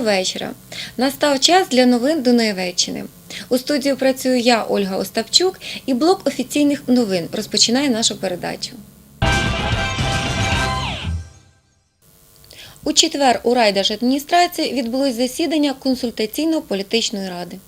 Вечора. Настав час для новин Дунаєвеччини. У студії працюю я, Ольга Остапчук, і блок офіційних новин розпочинає нашу передачу. У четвер у райдержадміністрації відбулось засідання консультаційно-політичної ради.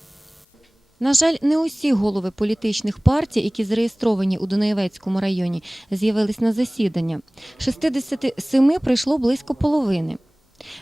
На жаль, не усі голови політичних партій, які зареєстровані у Дунаєвецькому районі, з'явились на засідання. 67 прийшло близько половини.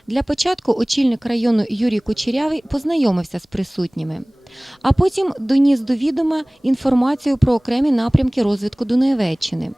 Для початку очільник району Юрій Кучерявий познайомився з присутніми, а потім доніс до відома інформацію про окремі напрямки розвитку Дунаєвеччини.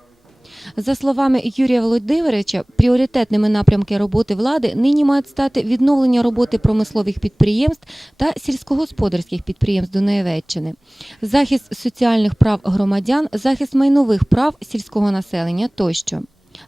За словами Юрія Володимировича, пріоритетними напрямки роботи влади нині мають стати відновлення роботи промислових підприємств та сільськогосподарських підприємств Дунаєвеччини, захист соціальних прав громадян, захист майнових прав сільського населення тощо.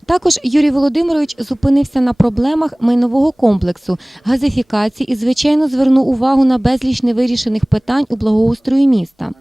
Також Юрій Володимирович зупинився на проблемах майнового комплексу, газифікації і, звичайно, звернув увагу на безліч невирішених питань у благоустрої міста.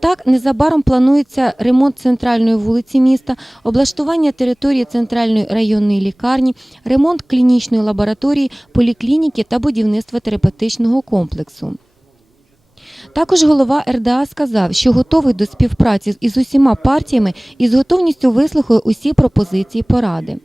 Так, незабаром планується ремонт центральної вулиці міста, облаштування території центральної районної лікарні, ремонт клінічної лабораторії, поліклініки та будівництво терапевтичного комплексу. Також голова РДА сказав, що готовий до співпраці із усіма партіями і з готовністю вислухає усі пропозиції поради.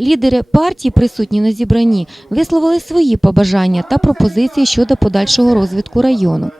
Лідери партій, присутні на зібранні, висловили свої побажання та пропозиції щодо подальшого розвитку району.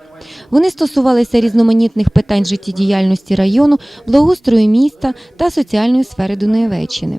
Вони стосувалися різноманітних питань життєдіяльності району, благоустрою міста та соціальної сфери Дунаєвеччини.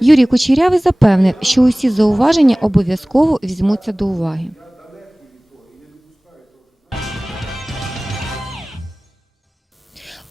Юрій Кучерявий запевнив, що усі зауваження обов'язково візьмуться до уваги.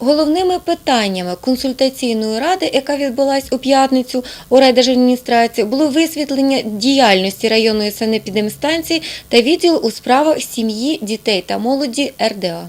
Головними питаннями консультаційної ради, яка відбулась у п'ятницю у райдержадміністрації, було висвітлення діяльності районної санепідемстанції та відділу у справах сім'ї, дітей та молоді РДА.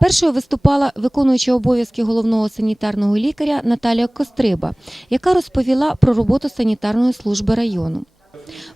Першою виступала виконуюча обов'язки головного санітарного лікаря Наталія Костриба, яка розповіла про роботу санітарної служби району.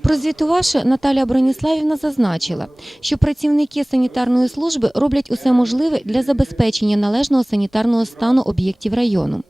Прозвітувавши, Наталія Броніславівна зазначила, що працівники санітарної служби роблять усе можливе для забезпечення належного санітарного стану об'єктів району.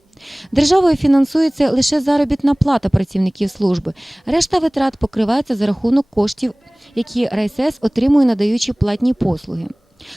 Державою фінансується лише заробітна плата працівників служби. Решта витрат покривається за рахунок коштів, які РайСЕС отримує, надаючи платні послуги.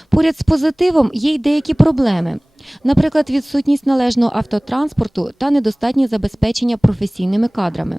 Поряд з позитивом є й деякі проблеми. Наприклад, відсутність належного автотранспорту та недостатнє забезпечення професійними кадрами.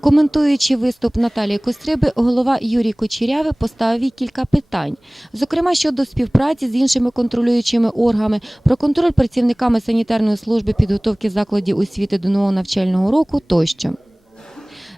Коментуючи виступ Наталії Костриби, голова Юрій Кочеряви поставив їй кілька питань, зокрема щодо співпраці з іншими контролюючими органами, про контроль працівниками санітарної служби підготовки закладів освіти до нового навчального року тощо.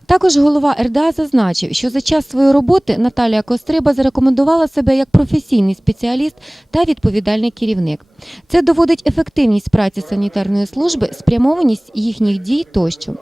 Також голова РДА зазначив, що за час своєї роботи Наталія Костриба зарекомендувала себе як професійний спеціаліст та відповідальний керівник. Це доводить ефективність праці санітарної служби, спрямованість їхніх дій тощо.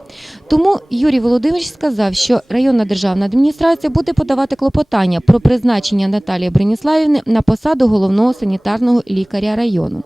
Тому Юрій Володимирович сказав, що районна державна адміністрація буде подавати клопотання про призначення Наталії Броніславівни на посаду головного санітарного лікаря району.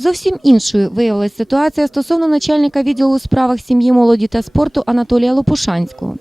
Зовсім іншою виявилася ситуація стосовно начальника відділу у справах сім'ї, молоді та спорту Анатолія Лопушанського.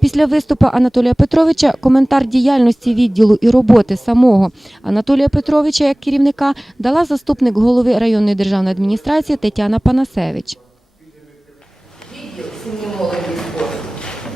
Після виступу Анатолія Петровича коментар діяльності відділу і роботи самого Анатолія Петровича як керівника дала заступник голови районної державної адміністрації Тетяна Панасевич. відділ сім'ї молоді спорту,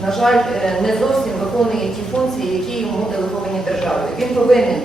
на жаль, е, не зовсім виконує ті функції, які йому делеговані державою. Він повинен,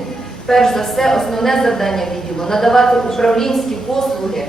перш за все, основне завдання відділу надавати управлінські послуги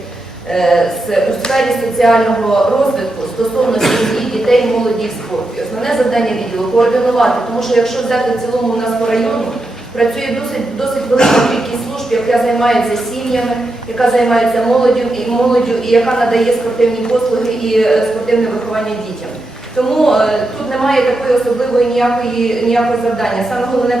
е, у сфері соціального розвитку стосовно сім'ї, дітей, молоді і спорту. І Основне завдання відділу координувати, тому що якщо взяти в цілому у нас по району, працює досить, досить велика кількість служб, яка займається сім'ями, яка займається молоддю і молоддю, і яка надає спортивні послуги і е, спортивне виховання дітям. Тому е, тут немає такої особливої ніякої ніякого завдання. Саме головне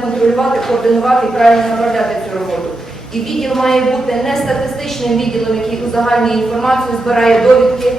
контролювати, координувати і правильно направляти цю роботу. І відділ має бути не статистичним відділом, який узагальнює інформацію, збирає довідки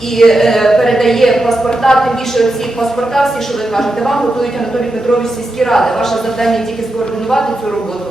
і е, передає паспорта. Тим більше ці паспорта, всі, що ви кажете, вам готують Анатолій Петрович сільські ради. Ваше завдання тільки скоординувати цю роботу.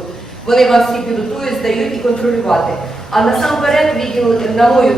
Вони вам всі підготують, здають і контролювати. А насамперед відділ, на мою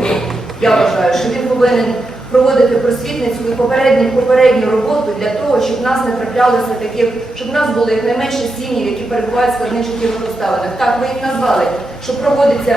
я вважаю, що він повинен проводити просвітницьку і попередню, попередню роботу для того, щоб в нас не траплялося таких, щоб в нас було якнайменше сім'їв, які перебувають в складних життєвих обставинах. Так, ви їх назвали, що проводиться,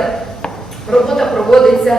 робота проводиться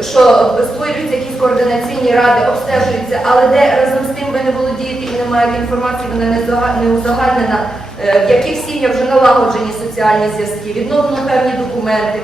що створюються якісь координаційні ради, обстежуються, але де разом з тим ви не володієте і не маєте інформації, вона не зага- не узагальнена, е, в яких сім'ях вже налагоджені соціальні зв'язки, відновлено певні документи,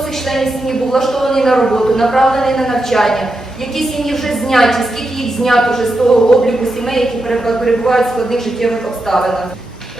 з цих членів сім'ї був влаштований на роботу, направлений на навчання, які сім'ї вже зняті, скільки їх знято вже з того обліку сімей, які перебувають в складних життєвих обставинах.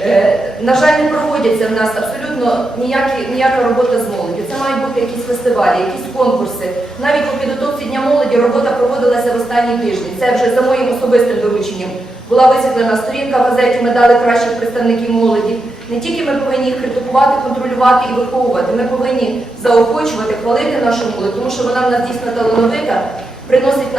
Е, На жаль, не проводяться в нас абсолютно ніякі, ніяка робота з молоддю. Це мають бути якісь фестивалі, якісь конкурси. Навіть по підготовці Дня молоді робота проводилася в останній тиждень. Це вже за моїм особистим дорученням. Була висвітлена сторінка в газеті, ми дали кращих представників молоді. Не тільки ми повинні їх критикувати, контролювати і виховувати, ми повинні заохочувати, хвалити нашу молодь, тому що вона в нас дійсно талановита, приносить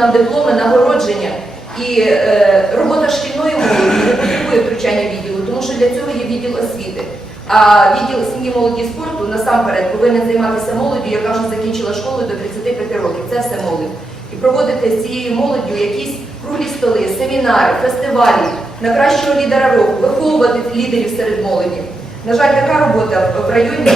нам дипломи, нагородження. І е, робота шкільної молоді не потребує втручання відділу, тому що для цього є відділ освіти. А відділ сім'ї молоді спорту насамперед повинен займатися молоддю, яка вже закінчила школу до 35 років. Це все молодь. І проводити з цією молоддю якісь круглі столи, семінари, фестивалі на кращого лідера року, виховувати лідерів серед молоді. На жаль, така робота в районі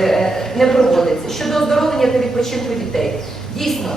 е, не проводиться. Щодо оздоровлення та відпочинку дітей. Дійсно,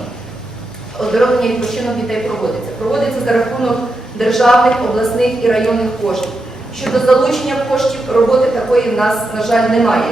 оздоровлення відпочинок дітей проводиться. Проводиться за рахунок державних, обласних і районних коштів. Щодо залучення коштів, роботи такої в нас, на жаль, немає.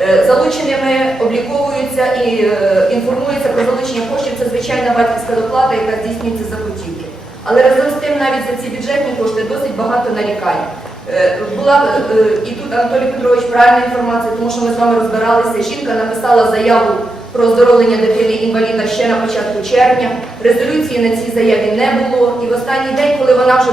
Е, Залученнями обліковуються і е, інформується про залучення коштів. Це звичайна батьківська доплата, яка здійснюється за готівки. Але разом з тим навіть за ці бюджетні кошти досить багато нарікань. Е, Була е, і тут Анатолій Петрович правильна інформація, тому що ми з вами розбиралися. Жінка написала заяву про оздоровлення дитини інваліда ще на початку червня. Резолюції на цій заяві не було. І в останній день, коли вона вже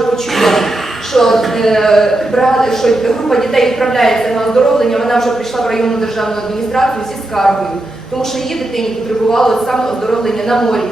почула, що, е, що група дітей відправляється на оздоровлення, вона вже прийшла в районну державну адміністрацію зі скаргою, тому що її дитині потребувало саме оздоровлення на морі.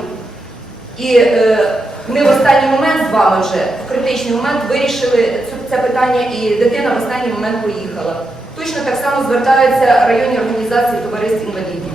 І е, ми в останній момент з вами вже в критичний момент вирішили це питання, і дитина в останній момент поїхала. Точно так само звертаються районні організації товариств інвалідів.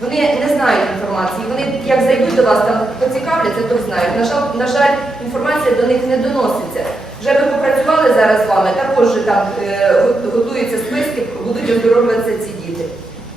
Вони не знають інформації. Вони як зайдуть до вас, там поцікавляться, то знають. На жаль, на жаль, інформація до них не доноситься. Вже ми попрацювали зараз з вами, також там е, готуються списки, будуть оздоровлюватися ці діти.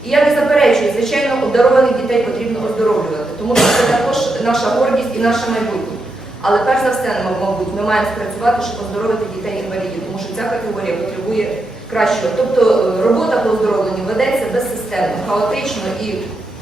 І я не заперечую, звичайно, обдарованих дітей потрібно оздоровлювати, тому що це також наша гордість і наше майбутнє. Але перш за все, мабуть, ми маємо спрацювати, щоб оздоровити дітей інвалідів, тому що ця категорія потребує кращого. Тобто е, робота по оздоровленню ведеться безсистемно, хаотично і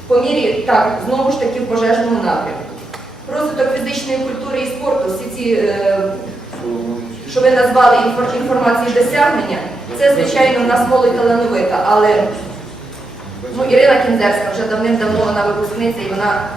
по мірі так, знову ж таки в пожежному напрямку. Розвиток фізичної культури і спорту, всі ці, е, що ви назвали інформації досягнення, це, звичайно, нас молодь талановита, але Ну, Ірина Кінзерська вже давним-давно вона випускниця, і вона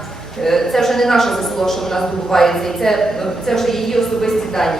це вже не наша заслуга, що вона здобувається, і це, е, це вже її особисті дані.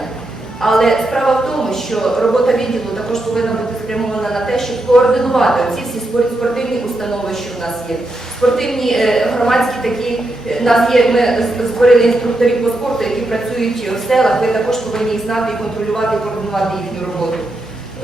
Але справа в тому, що робота відділу також повинна бути спрямована на те, щоб координувати ці всі спортивні установи, що в нас є. Спортивні е, громадські такі е, нас є. Ми створили інструкторів по спорту, які працюють в селах. Ви також повинні їх знати і контролювати і координувати їхню роботу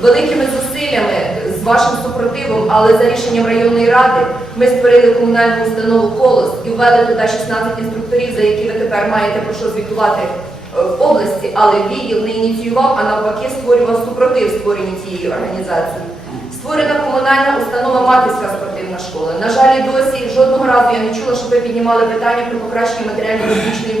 великими зусиллями, з вашим супротивом, але за рішенням районної ради ми створили комунальну установу «Колос» і ввели туди 16 інструкторів, за які ви тепер маєте про що звітувати е, в області, але відділ не ініціював, а навпаки створював супротив створенню цієї організації. Створена комунальна установа Матівська спортивна школа. На жаль, досі жодного разу я не чула, щоб ви піднімали питання про покращення матеріально-технічної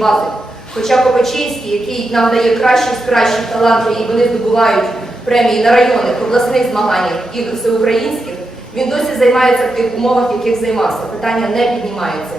бази. Хоча Копачинський, який нам дає кращих з кращих талантів, і вони здобувають премії на районних, обласних змаганнях і всеукраїнських, він досі займається в тих умовах, в яких займався. Питання не піднімається.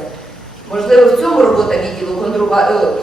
Можливо, в цьому робота відділу е,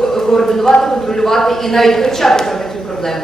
ко- координувати, контролювати і навіть кричати про такі проблеми.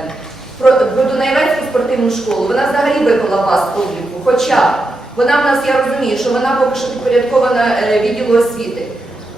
Про, Дунаєвецьку спортивну школу вона взагалі випала вас з обліку. Хоча вона в нас, я розумію, що вона поки що підпорядкована е, відділу освіти.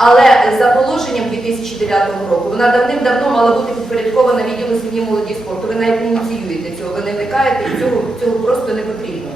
Але за положенням 2009 року вона давним-давно мала бути підпорядкована відділу сім'ї молоді спорту. Ви навіть не ініціюєте цього, ви не вникаєте, і цього, цього просто не потрібно.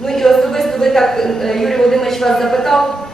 Ну і особисто ви так, е, Юрій Володимирович вас запитав,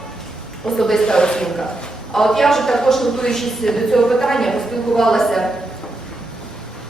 особиста оцінка. А от я вже також, готуючись до цього питання, поспілкувалася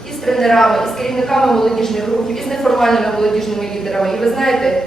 і з тренерами, і з керівниками молодіжних рухів, і з неформальними молодіжними лідерами. І ви знаєте,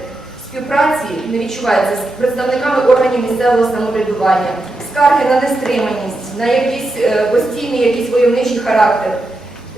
співпраці не відчувається з представниками органів місцевого самоврядування, скарги на нестриманість, на якийсь е, постійний якийсь войовничий характер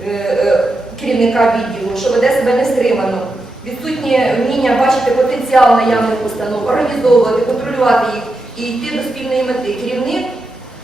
е, е, керівника відділу, що веде себе нестримано. Відсутнє вміння бачити потенціал наявних установ, організовувати, контролювати їх і йти до спільної мети. Керівник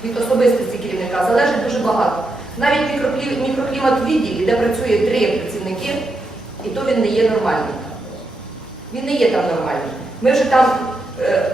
від особистості керівника залежить дуже багато. Навіть мікроклімат відділі, де працює три працівники, і то він не є нормальним. Він не є там нормальним. Ми вже там е,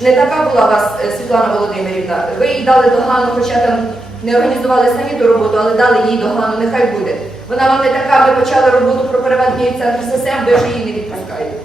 не така була у вас е, Світлана Володимирівна. Ви їй дали догану, хоча там не організували самі ту роботу, але дали їй догану, нехай буде. Вона вам не така, ми почали роботу про переведення центр ССМ, ви вже її не відпускаєте.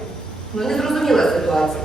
Ну не зрозуміла ситуація.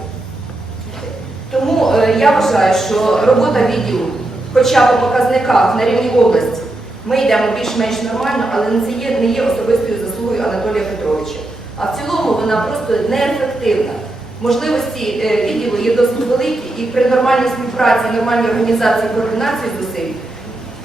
Тому е, я вважаю, що робота відділу, хоча по показниках на рівні області, ми йдемо більш-менш нормально, але це є, не є особистою заслугою Анатолія Петровича. А в цілому вона просто неефективна. Можливості е, відділу є досить великі, і при нормальній співпраці, нормальній організації, координації зусиль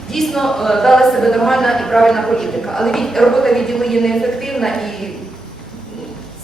дійсно е, дала себе нормальна і правильна політика. Але робота відділу є неефективна і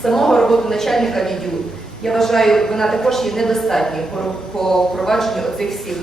самого роботу начальника відділу, я вважаю, вона також є недостатньою по, впровадженню оцих всіх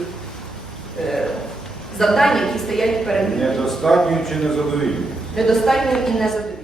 е, завдань, які стоять перед ним. Недостатньо чи незадовільно? Недостатньою і незадовільною.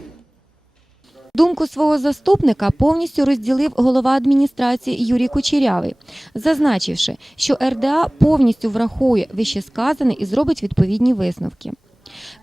Думку свого заступника повністю розділив голова адміністрації Юрій Кучерявий, зазначивши, що РДА повністю врахує вищесказане і зробить відповідні висновки.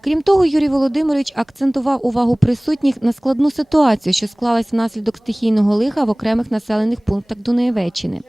Крім того, Юрій Володимирович акцентував увагу присутніх на складну ситуацію, що склалась внаслідок стихійного лиха в окремих населених пунктах Дунаєвеччини.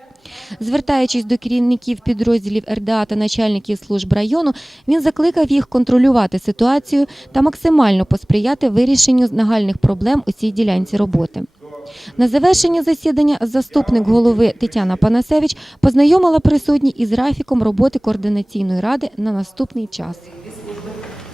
Звертаючись до керівників підрозділів РДА та начальників служб району, він закликав їх контролювати ситуацію та максимально посприяти вирішенню нагальних проблем у цій ділянці роботи. На завершення засідання заступник голови Тетяна Панасевич познайомила присутніх із графіком роботи координаційної ради на наступний час.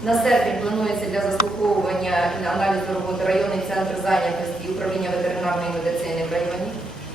На серпень планується для заслуховування і на аналізу роботи районний центр зайнятості і управління ветеринарної медицини в районі.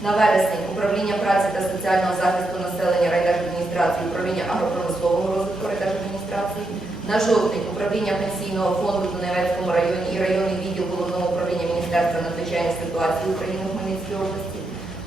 На вересень управління праці та соціального захисту населення райдержадміністрації, управління агропромислового розвитку райдержадміністрації. На жовтень управління пенсійного фонду в Донецькому районі і районний відділ головного управління Міністерства надзвичайних ситуацій України в Хмельницькій області.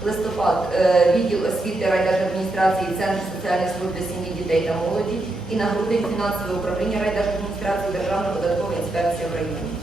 Листопад е, відділ освіти райдержадміністрації, Центр соціальних служб для сім'ї, дітей та молоді. І на грудень фінансове управління райдержадміністрації, Державна податкова інспекція в районі.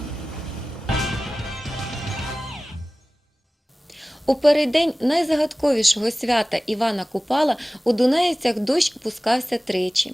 У переддень найзагадковішого свята Івана Купала у Дунаївцях дощ пускався тричі.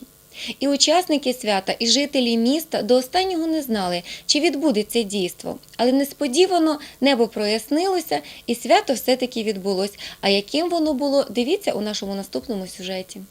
І учасники свята, і жителі міста до останнього не знали, чи відбудеться дійство. Але несподівано небо прояснилося, і свято все-таки відбулось. А яким воно було, дивіться у нашому наступному сюжеті.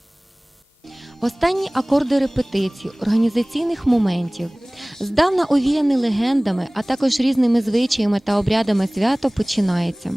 Останні акорди репетицій, організаційних моментів, здавна овіяні легендами, а також різними звичаями та обрядами свято починається.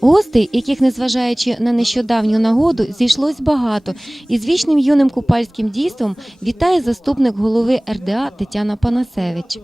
Гостей, яких, незважаючи на нещодавню нагоду, зійшлось багато, і з вічним юним купальським дійством вітає заступник голови РДА Тетяна Панасевич.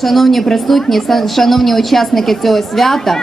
Шановні присутні, шановні учасники цього свята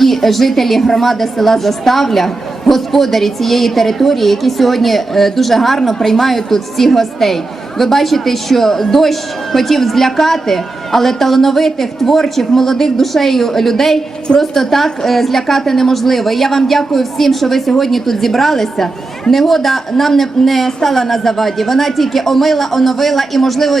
і жителі громади села Заставля, господарі цієї території, які сьогодні е, дуже гарно приймають тут всіх гостей. Ви бачите, що дощ хотів злякати, але талановитих, творчих, молодих душею людей просто так е, злякати неможливо. Я вам дякую всім, що ви сьогодні тут зібралися. Негода нам не, не стала на заваді. Вона тільки омила, оновила і, можливо,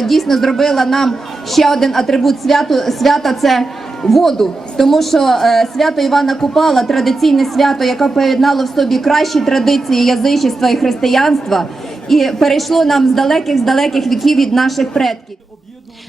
дійсно зробила нам ще один атрибут святу свята це воду. Тому що е, свято Івана Купала традиційне свято, яке поєднало в собі кращі традиції язичества і християнства, і перейшло нам з далеких з далеких віків від наших предків.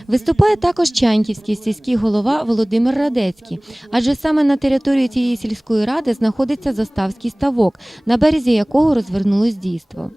Виступає також Чаньківський сільський голова Володимир Радецький, адже саме на території цієї сільської ради знаходиться заставський ставок, на березі якого розвернулось дійство.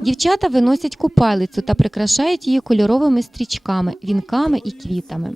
Дівчата виносять купалицю та прикрашають її кольоровими стрічками, вінками і квітами.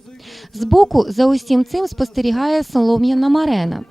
Збоку за усім цим спостерігає солом'яна марена.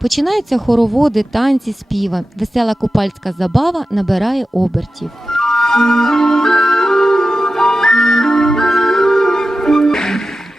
Починаються хороводи, танці, співи. Весела купальська забава набирає обертів.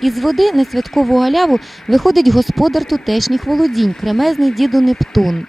Із води на святкову галяву виходить господар тутешніх володінь, кремезний діду Нептун.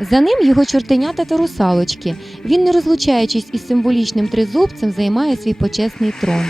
За ним його чортенята та русалочки. Він, не розлучаючись із символічним тризубцем, займає свій почесний трон.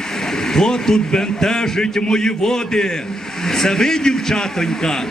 Хто тут бентежить мої води? Це ви, дівчатонька,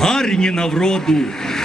гарні на вроду.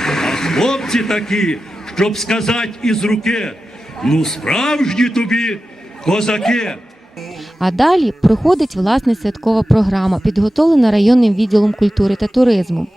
А хлопці такі, щоб сказати із руки, ну справжні тобі козаки. А далі проходить власне святкова програма, підготовлена районним відділом культури та туризму.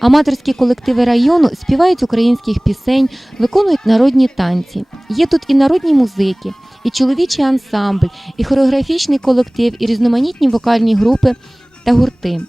Аматорські колективи району співають українських пісень, виконують народні танці. Є тут і народні музики, і чоловічий ансамбль, і хореографічний колектив, і різноманітні вокальні групи та гурти.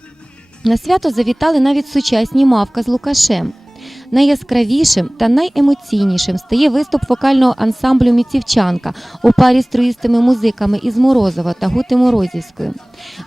На свято завітали навіть сучасні мавка з Лукашем. Найяскравішим та найемоційнішим стає виступ вокального ансамблю Міцівчанка у парі з труїстими музиками із Морозова та Гути Морозівською.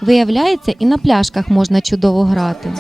Виявляється, і на пляшках можна чудово грати.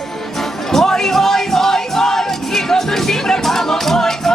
Ой, ой, ой, ой, і до душі припало, ой, ой,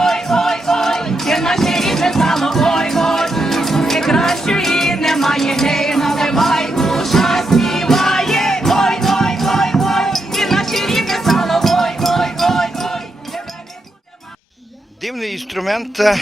інструмент, е,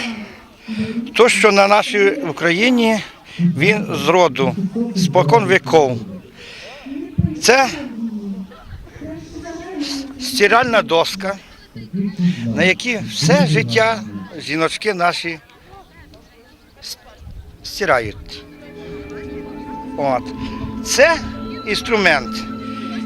то, що на нашій Україні він з роду, спокон віков. Це стиральна доска, на якій все життя жіночки наші стирають. От. Це інструмент,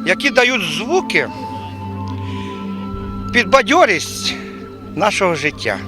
який дають звуки під бадьорість нашого життя.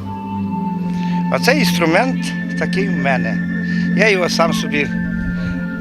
А цей інструмент такий в мене. Я його сам собі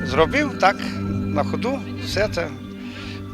зробив так, на ходу, все це.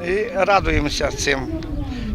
І радуємося цим.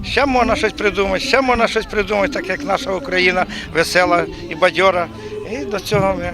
Ще можна щось придумати, ще можна щось придумати, так як наша Україна весела і бадьора. І до цього ми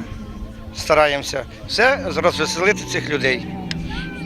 стараємося все розвеселити цих людей.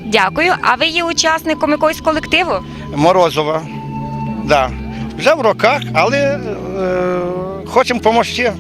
Дякую. А ви є учасником якогось колективу? Морозова. Да. Вже в роках, але е, хочемо допомогти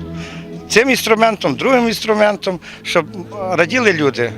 цим інструментом, другим інструментом, щоб раділи люди.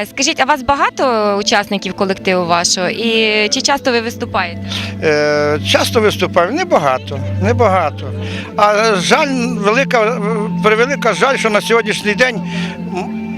Е, скажіть, а вас багато учасників колективу вашого? І чи часто ви виступаєте? Е, часто виступаю, небагато, небагато. А жаль, велика, превелика жаль, що на сьогоднішній день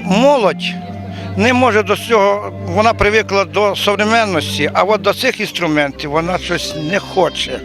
молодь не може до цього, вона привикла до современності, а от до цих інструментів вона щось не хоче.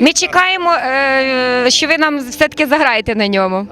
Ми чекаємо, е, що ви нам все-таки заграєте на ньому.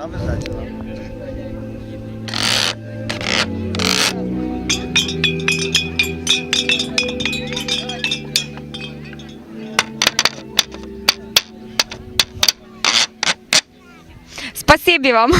Спасибі вам.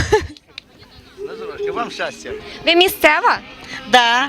Вам щастя. Ви місцева? Да,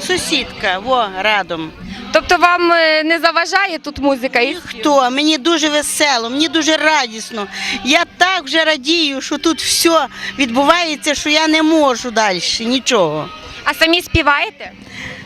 сусідка, во, радом. Тобто вам е, не заважає тут музика? Ніхто, Мені дуже весело, мені дуже радісно. Я так вже радію, що тут все відбувається, що я не можу далі нічого. А самі співаєте?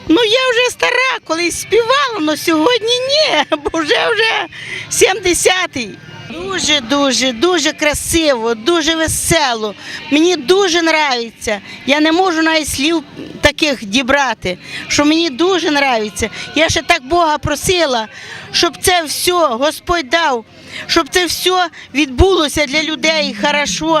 Ну я вже стара, колись співала, але сьогодні ні, бо вже вже 70-й. Дуже, дуже, дуже красиво, дуже весело. Мені дуже подобається. Я не можу навіть слів таких дібрати, що мені дуже подобається. Я ще так Бога просила, щоб це все Господь дав, щоб це все відбулося для людей хорошо,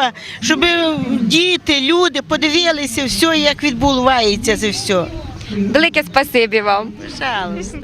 щоб діти, люди подивилися все, як відбувається це все. Велике спасибі вам. Пожалуйста.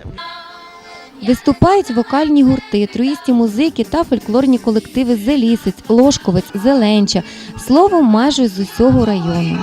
Виступають вокальні гурти, троїсті музики та фольклорні колективи Зелісець, Лошковець, Зеленча. Словом, майже з усього району.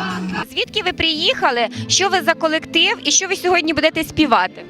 Звідки ви приїхали? Що ви за колектив і що ви сьогодні будете співати?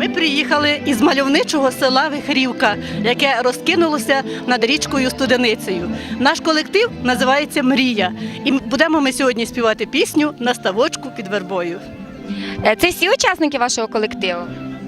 Ми приїхали із мальовничого села Вихрівка, яке розкинулося над річкою Студеницею. Наш колектив називається Мрія. І будемо ми сьогодні співати пісню на ставочку під вербою. Е, Це всі учасники вашого колективу?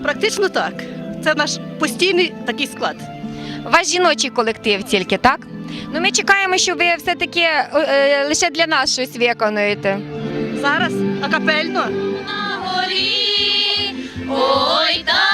Практично так. Це наш постійний такий склад. Ваш жіночий колектив тільки, так? Ну ми чекаємо, що ви все-таки е, е, лише для нас щось виконуєте. Зараз акапельно. Ой, там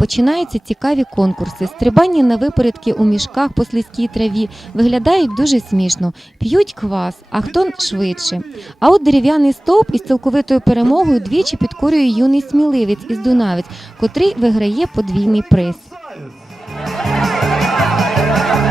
починаються цікаві конкурси. Стрибання на випередки у мішках по слизькій траві виглядають дуже смішно. П'ють квас, а хто швидше. А от дерев'яний стовп із цілковитою перемогою двічі підкорює юний сміливець із Дунавець, котрий виграє подвійний приз.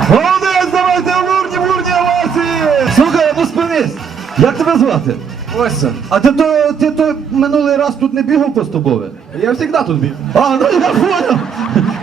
Молодець, давайте мурні, мурні овації! Слухай, ну спинись. Як тебе звати? Ося. А ти то, ти то минулий раз тут не бігав по стовбове? Я завжди тут біг. А, ну я понял.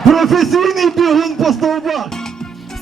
Професійний бігун по стовбах.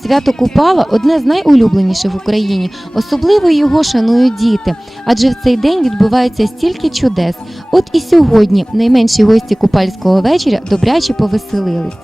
Свято Купала одне з найулюбленіших в Україні. Особливо його шанують діти, адже в цей день відбувається стільки чудес. От і сьогодні найменші гості купальського вечора добряче повеселились.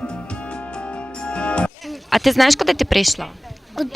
А ти знаєш, куди ти прийшла? Куди?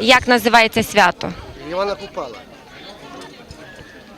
Як називається свято? Івана Купала. Не знаю. Івана Купала, вона маленька не було.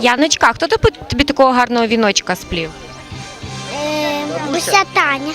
Яночка, хто тобі, тобі такого гарного віночка сплів? Е, Буся Таня.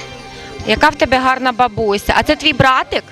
Яка в тебе гарна бабуся? А це твій братик?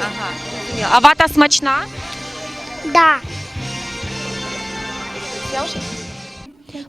Ага. А вата смачна? Да.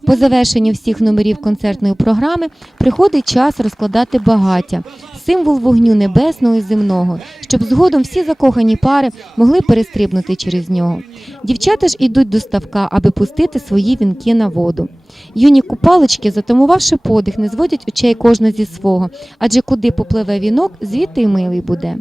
По завершенню всіх номерів концертної програми приходить час розкладати багаття, символ вогню небесного і земного, щоб згодом всі закохані пари могли перестрибнути через нього. Дівчата ж ідуть до ставка, аби пустити свої вінки на воду. Юні купалочки, затамувавши подих, не зводять очей кожного зі свого, адже куди попливе вінок, звідти й милий буде.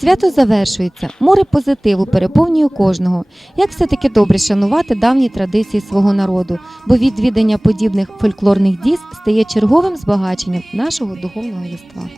Свято завершується, море позитиву переповнює кожного. Як все-таки добре шанувати давні традиції свого народу, бо відвідання подібних фольклорних дійств стає черговим збагаченням нашого духовного єства.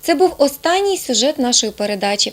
Це був останній сюжет нашої передачі.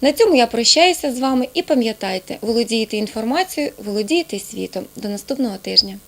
На цьому я прощаюся з вами і пам'ятайте, володієте інформацією, володієте світом. До наступного тижня.